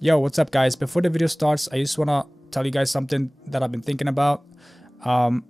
Yo, what's up guys? Before the video starts, I just want to tell you guys something that I've been thinking about. Um,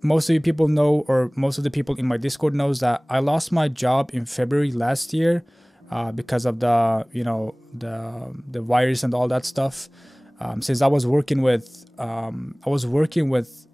most of you people know, or most of the people in my Discord knows that I lost my job in February last year uh, because of the, you know, the the virus and all that stuff. Um, since I was working with, um, I was working with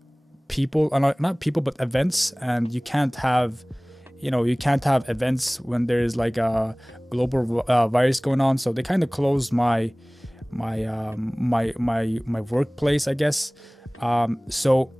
people, uh, not, people, but events, and you can't have, you know, you can't have events when there's like a global uh, virus going on. So they kind of closed my my um, my my my workplace, I guess. Um, so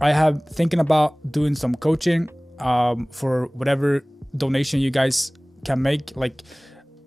I have thinking about doing some coaching um, for whatever donation you guys can make. Like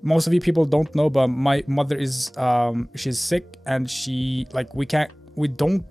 most of you people don't know, but my mother is um, she's sick and she like we can't we don't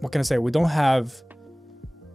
what can I say we don't have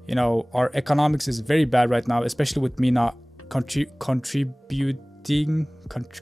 you know our economics is very bad right now, especially with me not contrib- contributing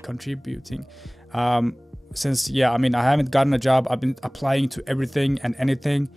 contributing. Um, since yeah i mean i haven't gotten a job. I've been applying to everything and anything.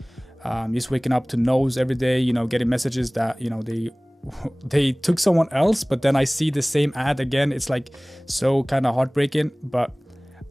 Um, just waking up to no's every day you know getting messages that you know they they took someone else but then i see the same ad again. It's like so kind of heartbreaking but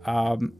um,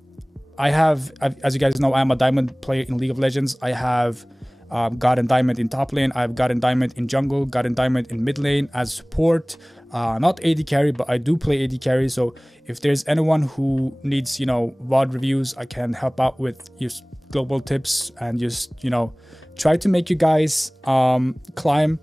i have as you guys know i'm a diamond player in league of legends. I have um, gotten diamond in top lane. I've gotten diamond in jungle gotten diamond in mid lane as support uh, not AD carry, but I do play AD carry. So if there's anyone who needs, you know, VOD reviews, I can help out with just global tips and just, you know, try to make you guys um, climb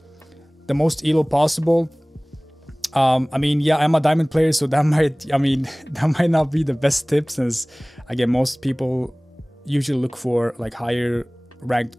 the most elo possible. Um, I mean, yeah, I'm a diamond player, so that might, I mean, that might not be the best tips, since again, most people usually look for like higher ranked,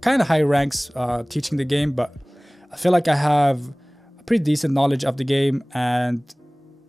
kind of high ranks uh, teaching the game, but I feel like I have pretty decent knowledge of the game and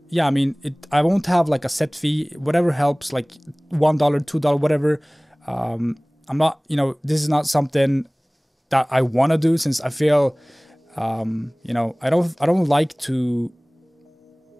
yeah i mean it i won't have like a set fee. Whatever helps like one dollar two dollar whatever um i'm not you know this is not something that i want to do since i feel um you know i don't i don't like to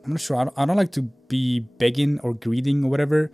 i'm not sure I don't, I don't like to be begging or greeting or whatever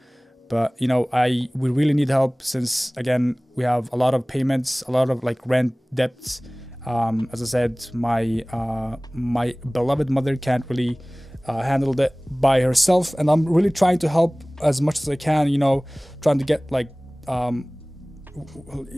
but you know i we really need help since again we have a lot of payments a lot of like rent debts um, as I said, my uh, my beloved mother can't really uh, handle that by herself, and I'm really trying to help as much as I can. You know, trying to get like um,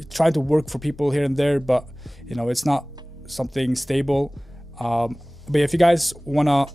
trying to work for people here and there, but you know, it's not something stable. Um, but if you guys wanna,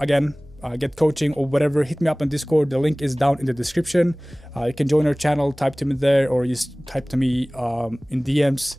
again, uh, get coaching or whatever, hit me up on Discord. The link is down in the description. Uh, you can join our channel, type to me there, or just type to me um, in DMs.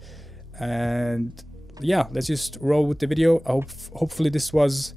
And yeah, let's just roll with the video. I hope hopefully this was,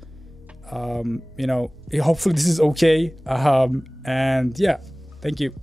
um, you know, hopefully this is okay. Um, and yeah, thank you.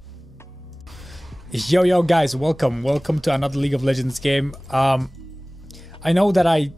Yo, yo, guys, welcome. Welcome to another League of Legends game. Um, I know that I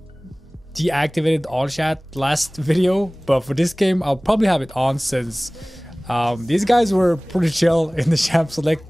deactivated all chat last video, but for this game, I'll probably have it on since um, these guys were pretty chill in the champ select.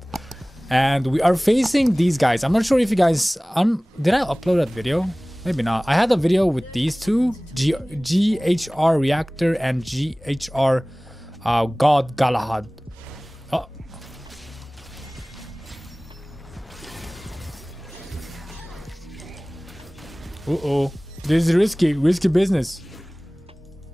And we are facing these guys. I'm not sure if you guys... Um, did I upload that video? Maybe not. I had a video with these two, G GHR Reactor and GHR uh, God Galahad. Oh. Uh-oh. This is risky, risky business.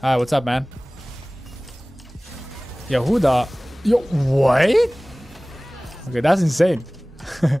Hi, what's up, man? Yo, who the... Yo, what? Okay, that's insane.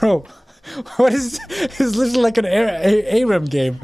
Bro, what is it's literally like an ARAM game.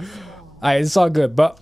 Alright, it's all good. But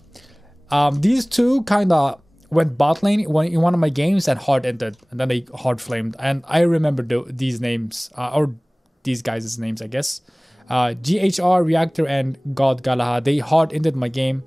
um, these two kind of went bot lane in one of my games and hard ended, and then they hard flamed. And I remember the, these names uh, or these guys' names, I guess. Uh, GHR Reactor and God Galahad. They hard ended my game,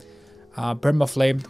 uh, perma flamed.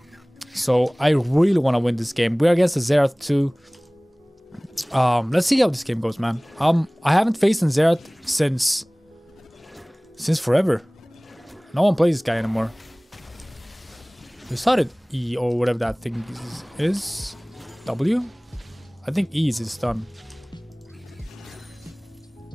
So I really want to win this game. We're against the Xerath too. Um, let's see how this game goes, man. Um, I haven't faced in Xerath since since forever. No one plays this guy anymore. We started E or whatever that thing is. is. W? I think E is stun.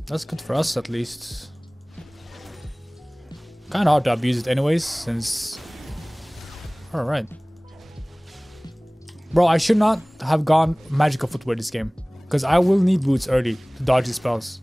That's good for us at least. Kinda hard to abuse it anyways, since... Alright. Bro, I should not have gone magical footwear this game. Because I will need boots early to dodge the spells.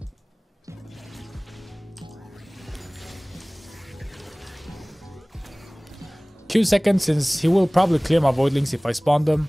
Q seconds since he will probably clear my voidlings if I spawn them.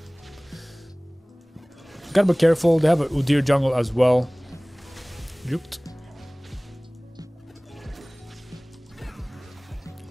Gotta be careful. They have a Udyr jungle as well. Yooped.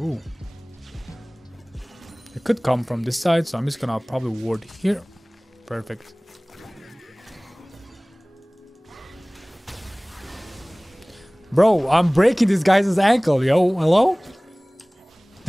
Ooh. It could come from this side, so I'm just gonna probably ward here. Perfect. Bro, I'm breaking this guy's ankle, yo. Hello?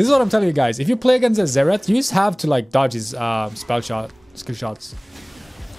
This is what I'm telling you guys. If you play against a you just have to like dodge his uh, spell shot, skill shots.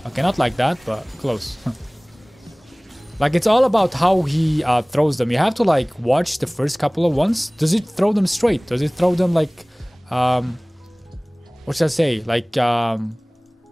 Okay, not like that, but close. like it's all about how he uh, throws them. You have to like watch the first couple of ones. Does it throw them straight? Does it throw them like, um, what should I say? Like um,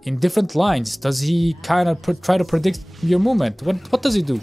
in different lines. Does he kind of try to predict your movement? What what does he do?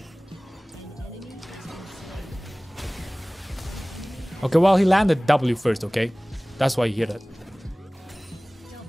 Okay, well, he landed W first, okay? That's why he hit it.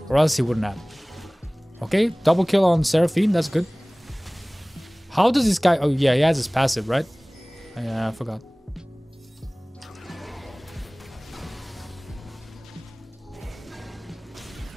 Or else he wouldn't have. Okay, double kill on Seraphine, that's good. How does this guy... Oh, yeah, he has his passive, right? Yeah, I forgot.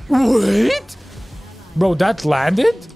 Wait? Bro, that landed?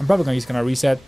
I'm probably gonna, he's gonna reset.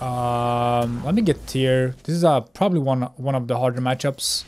Um, let me get Tear. This is uh, probably one one of the harder matchups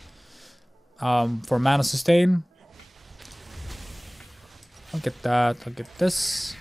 um, for mana sustain. I'll get that. I'll get this.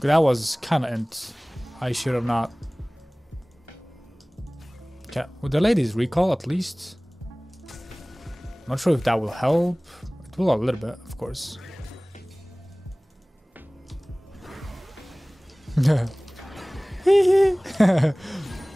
That was kind of int. I should have not. Okay, with the ladies recall at least. Not sure if that will help. It will a little bit, of course.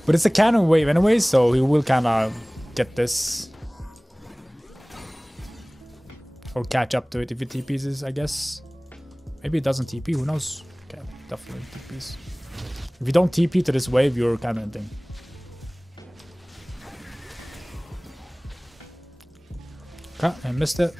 But it's a cannon wave anyway, so he will kind of get this. Or catch up to it if it TPs, I guess. Maybe it doesn't TP, who knows? Okay, definitely TPs. If you don't TP to this wave, you're kind of ending. Okay, I missed it.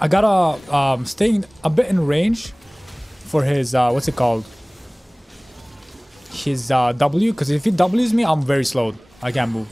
I gotta um, staying a bit in range for his, uh, what's it called? His uh, W, because if he Ws me, I'm very slowed. I can't move.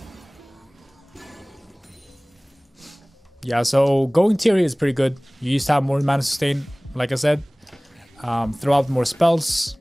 Yeah, so going Tiri is pretty good. You used to have more mana sustain, like I said. Um, throw out more spells,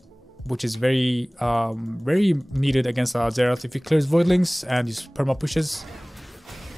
which is very, um, very needed against uh, Xerath if he clears Voidlings and his perma pushes.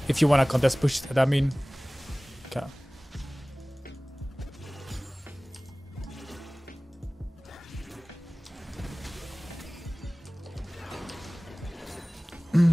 If you want to contest push, that I mean.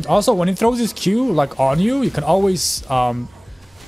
Also, when he throws his Q like on you, you can always um,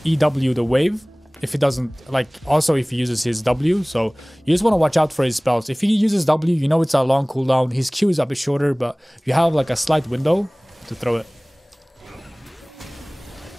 EW the wave if he doesn't like also if he uses his W. So you just want to watch out for his spells. If he uses W you know it's a long cooldown. His Q is a bit shorter but you have like a slight window to throw it.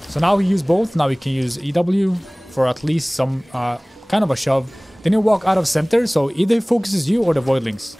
So now we use both. Now we can use EW for at least some uh, kind of a shove. Then you walk out of center. So either he focuses you or the voidlings.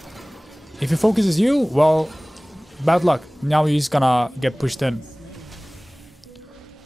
If he focuses you well bad luck. Now he's gonna get pushed in.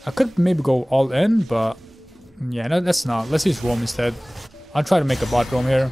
I could maybe go all in, but yeah, no, let's not. Let's use roam instead. I'll try to make a bot roam here.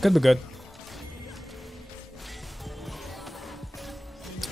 Could be good.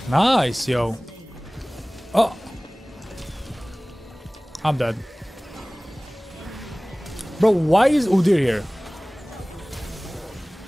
Nice, yo. Oh. I'm dead. Bro, why is Udyr here?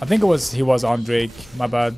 I think it was he was on Drake. My bad.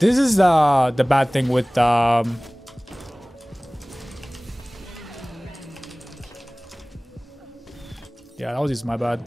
This is uh, the bad thing with um, Yeah, that was just my bad.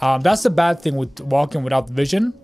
Um, that's the bad thing with walking without vision.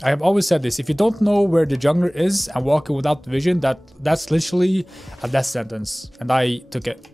I have always said this. If you don't know where the jungler is and walking without vision, that that's literally a death sentence. And I took it.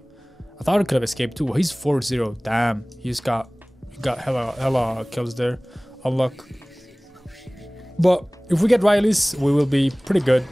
I thought I could have escaped too. He's 4-0. Damn. He's got got hella hella kills there. Unlock. But if we get Rylai's, we will be pretty good.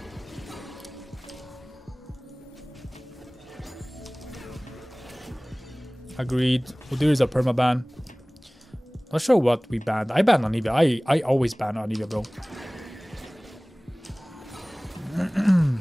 Agreed. Well, there is a perma ban. Not sure what we banned. I banned Anivia. I I always ban Anivia, bro.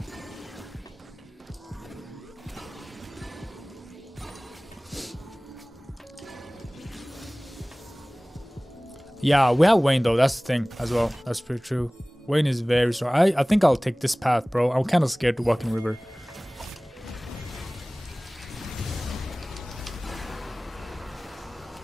Yeah, we have Vayne though. That's the thing as well. That's pretty true. Vayne is very strong. I, I think I'll take this path, bro. I'm kind of scared to walk in river.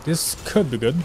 This could be good.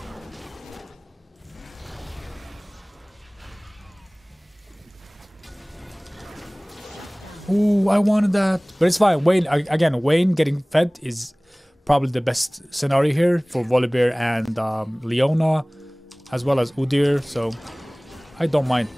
Ooh, I wanted that. But it's fine. Vayne, again, Vayne getting fed is probably the best scenario here for Volibear and um, Leona, as well as Udyr, so I don't mind.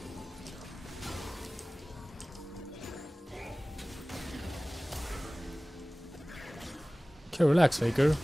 Okay, relax, Faker.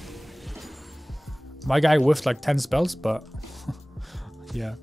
My guy whiffed like 10 spells, but yeah.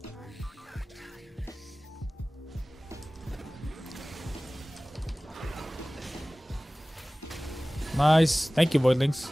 Nice. Thank you, Voidlings.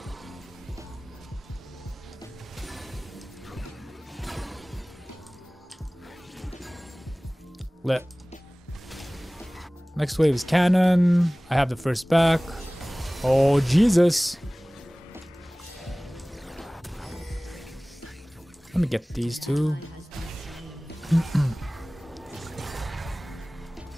Lit. Next wave is cannon. I have the first back. Oh, Jesus. Let me get these two.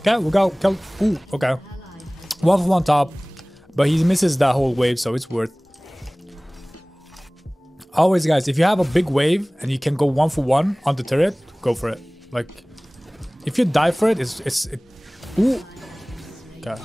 okay, we go. Kill. Ooh, okay. For one top. But he misses that whole wave, so it's worth always guys if you have a big wave and you can go one for one on the turret go for it. Like if you die for it it's it's it, ooh. Okay.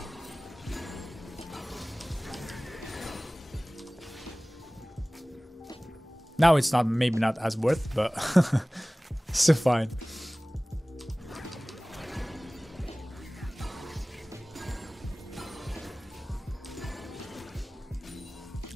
Now it's not maybe not as worth but still fine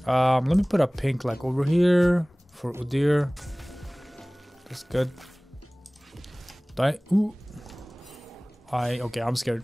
Um, let me put a pink like over here for Udyr. That's good. Die. Ooh. I okay. I'm scared.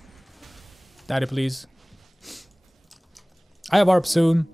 Daddy, please. I have ARP soon.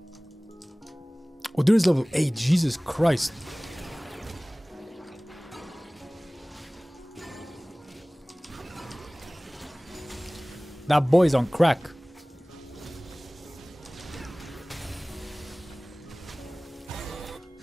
Udyr is level 8. Jesus Christ. That boy's on crack.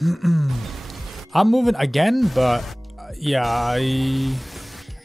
I'm moving again, but uh, yeah, I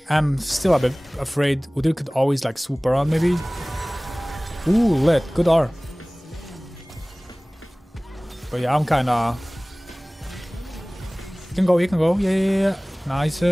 am still a bit afraid. Udyr could always like swoop around maybe. Ooh, lit. Good R. But yeah, I'm kind of... You can go, you can go. Yeah, yeah, yeah. Nice.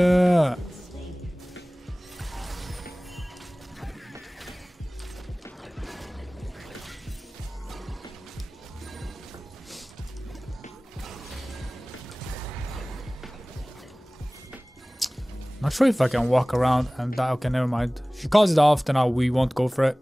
Not sure if I can walk around and that, okay, never mind. She calls it off, then we won't go for it.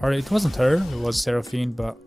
Or it wasn't her, it was Seraphine, but...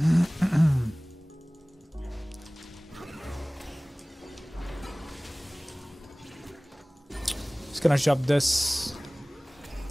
Just gonna shove this.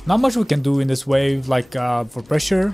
Not much we can do in this wave, like uh, for pressure.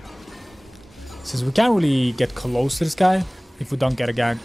Since we can't really get close to this guy if we don't get a gag.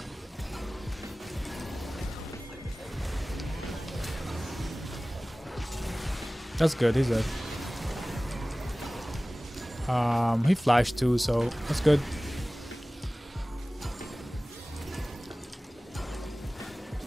That's good, he's dead. Um, he flashed too, so that's good.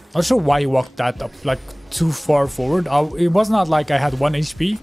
I'm not sure why he walked that up, like too far forward. I, it was not like I had one HP,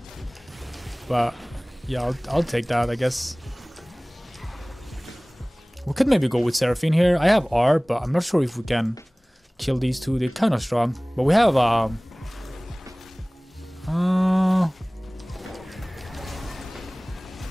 but yeah, I'll, I'll take that, I guess. We could maybe go with Seraphine here. I have R, but I'm not sure if we can kill these two. They're kind of strong. But we have... Um, uh,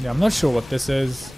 yeah, I'm not sure what this is.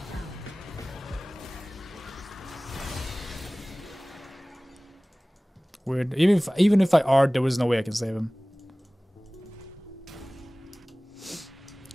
Weird. Even if even if I R, there was no way I can save him.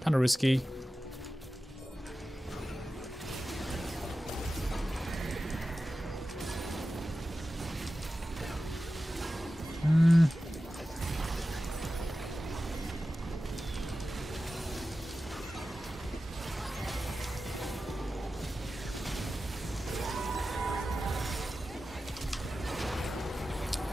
Kind of risky.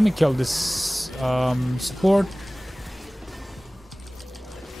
Let me kill this um, support.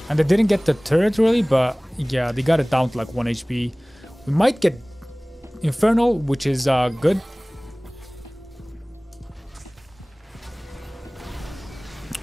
And they didn't get the turret really, but yeah, they got it down to like 1 HP. We might get Infernal, which is uh, good.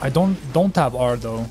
I don't don't have R though.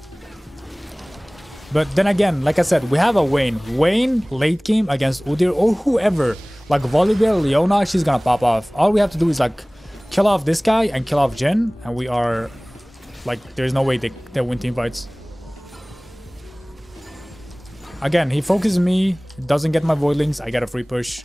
But then again, like I said, we have a Vayne. Vayne late game against Udyr or whoever. Like Volibear, Leona, she's gonna pop off. All we have to do is like kill off this guy and kill off Jhin, and we are like there's no way they, they win team fights. Again, he focuses me, doesn't get my Voidlings, I get a free push.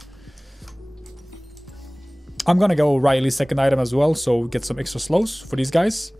I'm gonna go Rylai's second item as well, so get some extra slows for these guys.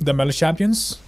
the melee champions.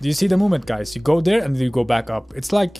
Do you see the movement, guys? You go there and then you go back up. It's like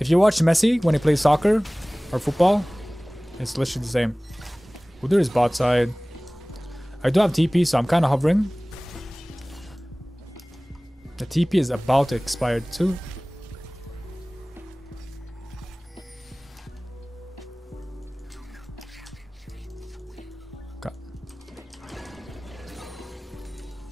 if you watch Messi when he plays soccer or football, it's literally the same. Udyr is bot side. I do have TP, so I'm kind of hovering. The TP is about to expire too.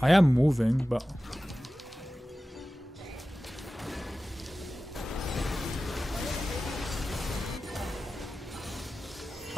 I am moving, but...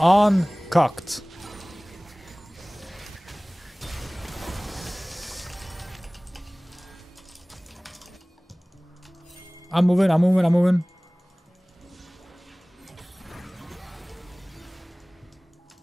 Uncocked. I'm moving, I'm moving, I'm moving.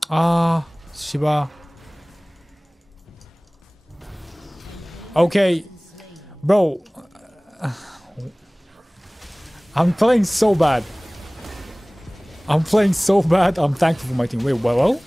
Ah, Shiba. Okay, bro. I'm playing so bad. I'm playing so bad. I'm thankful for my team. Wait, well?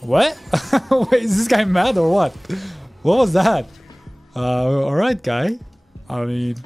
What? Wait, is this guy mad or what? What was that? Uh, alright, guy. I mean...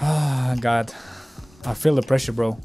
Ah, God. I feel the pressure, bro.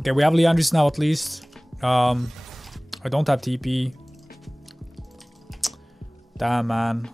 Okay, we have Liandry's now at least. Um, I don't have TP. Damn, man.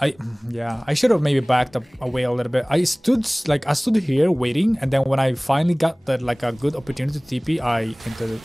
I mm, yeah, I should have maybe backed up away a little bit. I stood like I stood here waiting, and then when I finally got that like a good opportunity to TP, I entered it.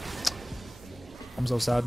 I'm so sad.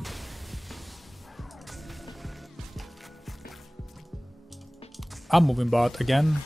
I'm moving bot again.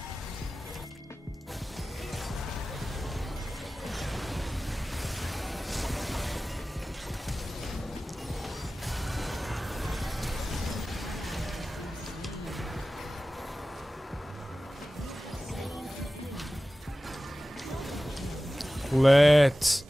Let's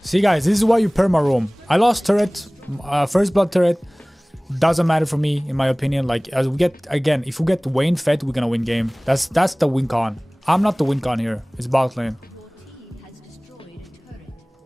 see, guys. This is why you perma roam. I lost turret, uh, first blood turret. Doesn't matter for me, in my opinion. Like as we get again, if we get Vayne fed, we're gonna win game. That's that's the win con. I'm not the win con here. It's bot lane.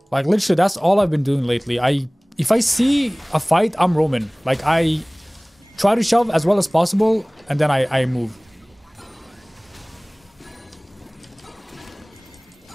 Like literally, that's all I've been doing lately. I if I see a fight, I'm roaming. Like I try to shove as well as possible, and then I I move.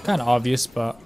Kind of obvious, but...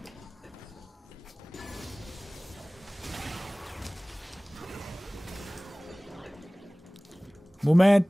Movement!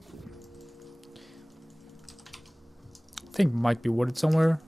I think might be wooded somewhere.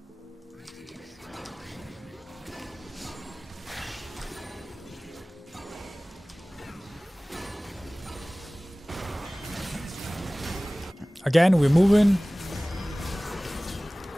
Again, we're moving.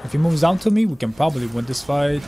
If he moves down to me, we can probably win this fight.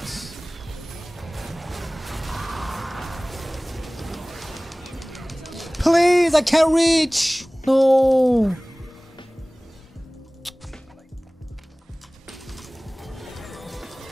Please, I can't reach! No!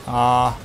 Ah.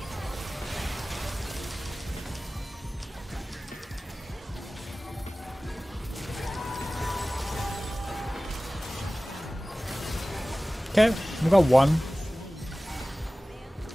Okay, we got one.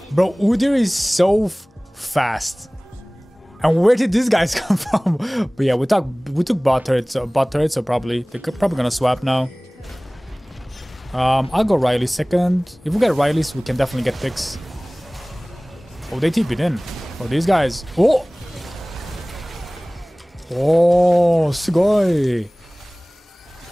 Bro, Udyr is so fast. And where did these guys come from? but yeah, we took we took bot turrets, so bot turrets, so probably they're probably gonna swap now. Um, I'll go Rylai second. If we get Rylai's, we can definitely get picks. Oh, they TP'd in. Oh, these guys. Oh! Oh, sugoi.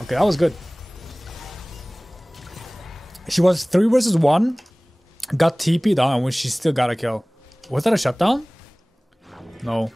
Okay, that was good. She was three versus one, got TP'd on, when she still got a kill. Was that a shutdown? No.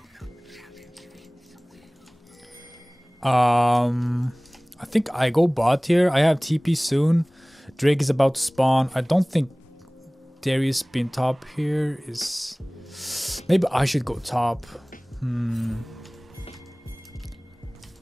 Um, I think I go bot here. I have TP soon. Drake is about to spawn. I don't think Darius being top here is... Maybe I should go top. Hmm.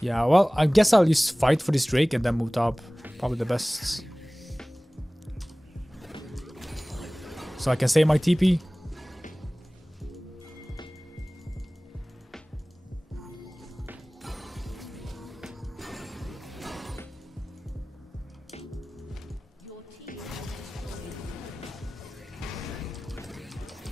Yeah, well, I guess I'll just fight for this Drake and then move top. Probably the best. So I can save my TP.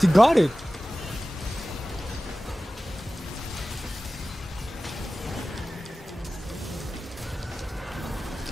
He got it.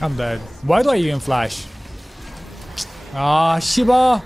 I'm dead. Why do I even flash? Ah, Shiba!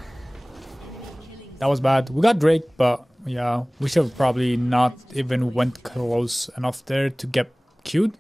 That was bad. We got Drake, but yeah, we should have probably not even went close enough there to get queued.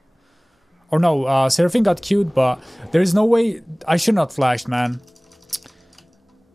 Or no, uh, Seraphine got queued, but there is no way... I should not flash, man.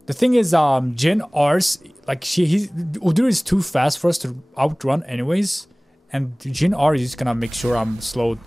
The thing is, um, Jhin R's like she he Udyr is too fast for us to outrun anyways, and Jhin R is just gonna make sure I'm slowed.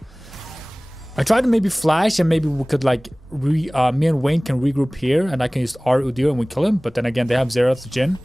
I tried to maybe flash and maybe we could like re uh, me and Vayne can regroup here and I can use R Udyr and we kill him. But then again, they have Xerath Jhin.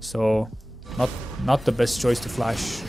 so not not the best choice to flash.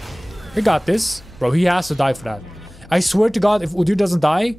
We got this, bro. He has to die for that. I swear to God, if Udyr doesn't die,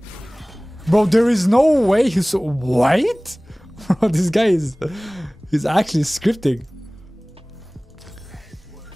bro, there is no way he's what? Bro, this guy is he's actually scripting.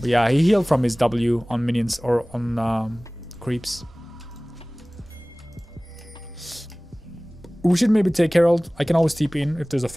But yeah, he healed from his W on minions or on um, creeps. We should maybe take Herald. I can always TP in if there's a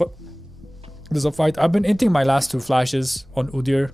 there's a fight. I've been inting my last two flashes on Udyr.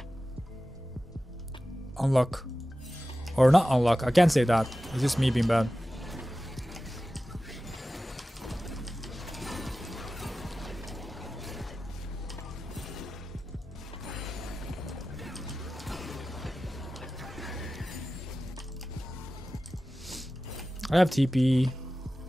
Unlock. Or not unlock. I can't say that. It's just me being bad. Have TP.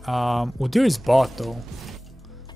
Um, Udyr is bot though.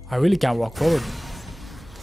I really can't walk forward.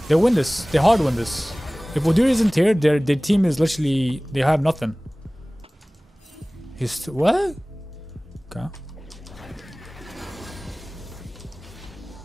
They win this. They hard win this. If Udyr isn't here, their their team is literally they have nothing. He's what? Okay.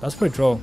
That's pretty troll.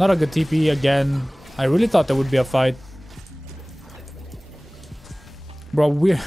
Not a good TP again. I really thought there would be a fight. Bro, we're...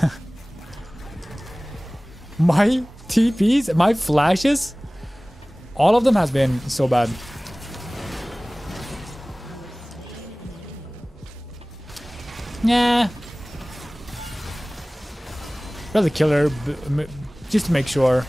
my TPs, my flashes, all of them has been so bad. Yeah. Rather kill her, just to make sure.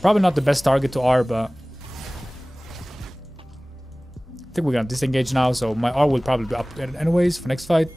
Probably not the best target to R, but... I think we're gonna disengage now, so my R will probably be up anyways for next fight.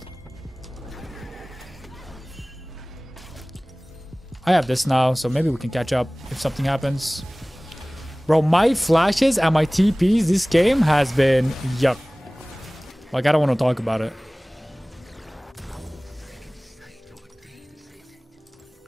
I have this now, so maybe we can catch up if something happens. Bro, my flashes and my TPs this game has been yuck. Like, I don't want to talk about it.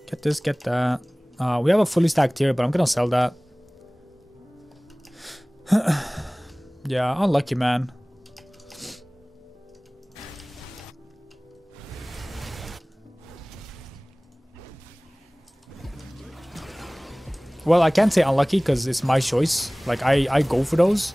Get this, get that. Uh, we have a fully stacked here, but I'm gonna sell that. Yeah, unlucky, man. Well, I can't say unlucky because it's my choice. Like, I, I go for those.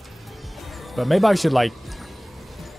But maybe I should, like,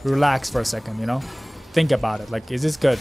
relax for a second, you know? Think about it. Like, is this good?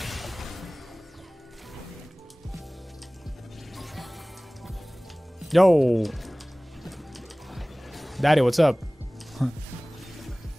Yo! Daddy, what's up?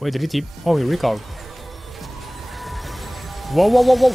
Wait, did he tip? Oh, he recalled. Whoa, whoa, whoa, whoa!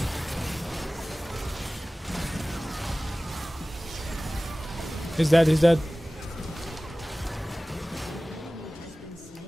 He's dead, he's dead.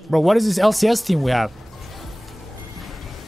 Bro, what is this LCS team we have?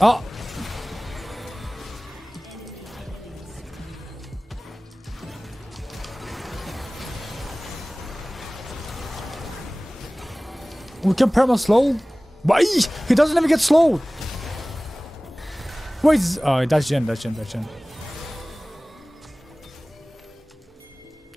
Oh! We can perma slow? Why? He doesn't even get slowed! Wait, oh, that's Jhin, that's Jhin, that's Jhin.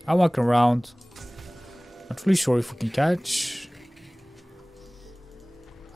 I'm walking around. Not really sure if we can catch.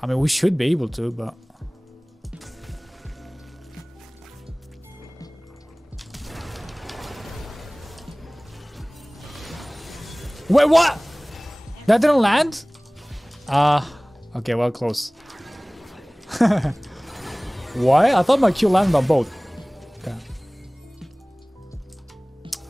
I mean, we should be able to, but... Wait, what? That didn't land? Uh, okay, well, close. Why? I thought my Q landed on both. Okay.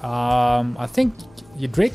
Um, I think you Drake.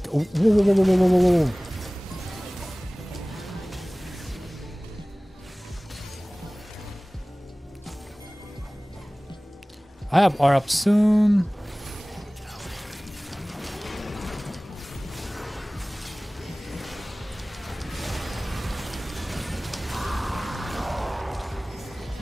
I have R up soon.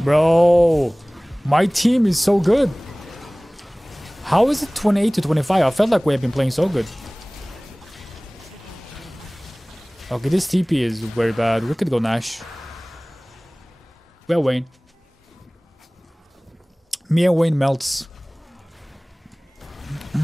Bro, my team is so good. How is it 28 to 25? I felt like we have been playing so good. Okay, this TP is very bad. We could go Nash. Well, Vayne. Me and Vayne melts.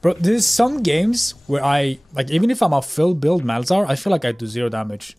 Bro, there's some games where I, like, even if I'm a full build Malzahar, I feel like I do zero damage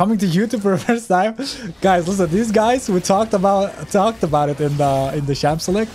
coming to YouTube for the first time. guys, listen, these guys we talked about talked about it in the in the Champ Select.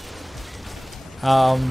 Um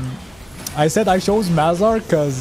I said I chose Mazar because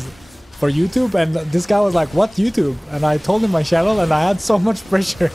for YouTube and this guy was like, what YouTube? And I told him my channel and I had so much pressure.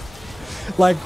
like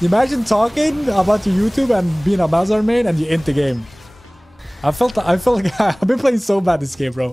imagine talking about your YouTube and being a Mazar main and you end the game. I felt I felt like I've been playing so bad this game, bro.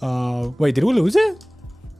Uh wait, did we lose it?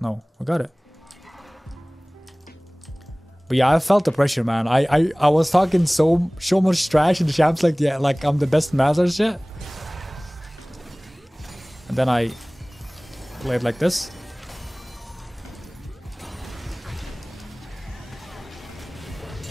No, I got it. But yeah, I felt the pressure, man. I I, I was talking so so much trash in the champs like yeah, like I'm the best master shit. And then I played like this.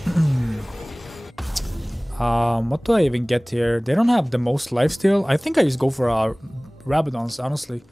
um, what do I even get here? They don't have the most lifesteal. I think I just go for a Rabadon's, honestly.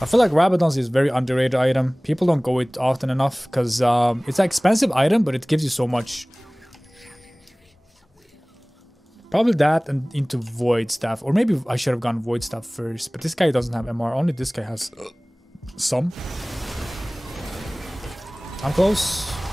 I feel like Rabadon's is very underrated item. People don't go it often enough because um, it's an expensive item, but it gives you so much. Probably that and into Void Staff. Or maybe I should have gone Void Staff first. But this guy doesn't have MR. Only this guy has some. I'm close.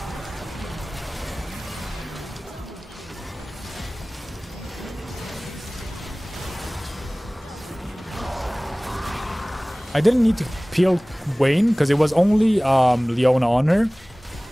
I didn't need to peel Vayne because it was only um, Leona on her.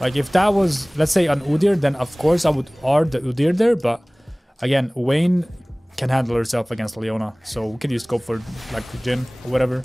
Like if that was, let's say an Udyr, then of course I would R the Udyr there. But again, Vayne can handle herself against Leona. So we could just go for like Jhin or whatever.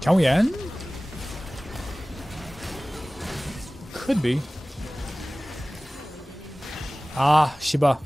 Can we end? Could be. Ah, Shiba.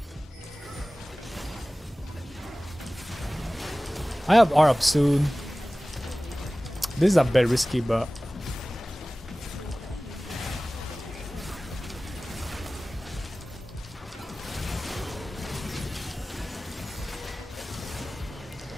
I have R up soon. This is a bit risky, but...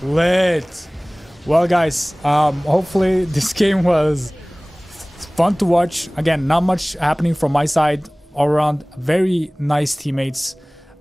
Lit! Well guys, um, hopefully this game was fun to watch. Again, not much happening from my side all around. Very nice teammates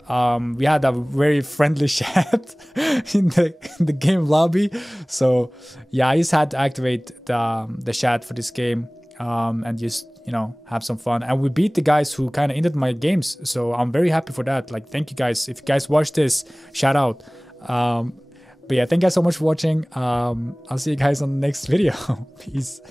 um, we had a very friendly chat in the in the game lobby. So yeah, I just had to activate the um, the chat for this game um, and just you know have some fun. And we beat the guys who kind of ended my games. So I'm very happy for that. Like thank you guys. If you guys watch this, shout out. Um, but yeah, thank you guys so much for watching. Um, I'll see you guys on the next video. Peace.